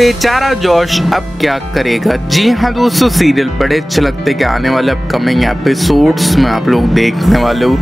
बेचारा जोश अब क्या करेगा? जी हाँ दोस्तों, सीरियल बड़े अच्छे लगते कि आने वाले अपकमिंग एपिसोड्स में आप लोग देखने वाले हो।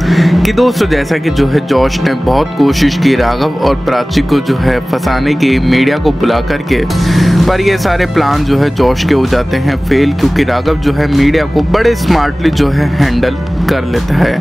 कि दोस्तों, जैसा कि जो है जोश ने बहुत कोशिश की राघव और प्राची को जो है फंसाने की मीडिया को बुला करके, पर ये सारे प्लान जो है जोश के हो जाते हैं फेल क्योंकि राघव जो है मीडिया को बड़े स्मार्टली जो है हैंडल कर लेता है।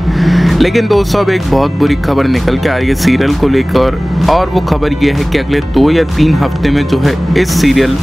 लेकिन दोस्तों, अब एक बहुत बुरी खबर निकल के आ रही है सीरियल को लेकर। और वो खबर ये है कि अगले दो या तीन हफ़्ते में जो है इस सीरियल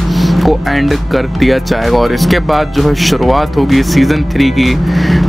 को एंड कर दिया जाएगा। और इसके बाद जो है शुरुआत होगी सीज़न थ्री की,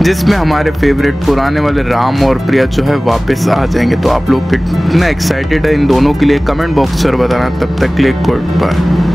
जिसमें हमारे फेवरेट पुराने वाले राम और प्रिया जो है वापस आ जाएँगे। तो आप लोग कितना एक्साइटेड है इन दोनों के लिए कमेंट बॉक्स पर बताना। तब तक के लिए गुड बाय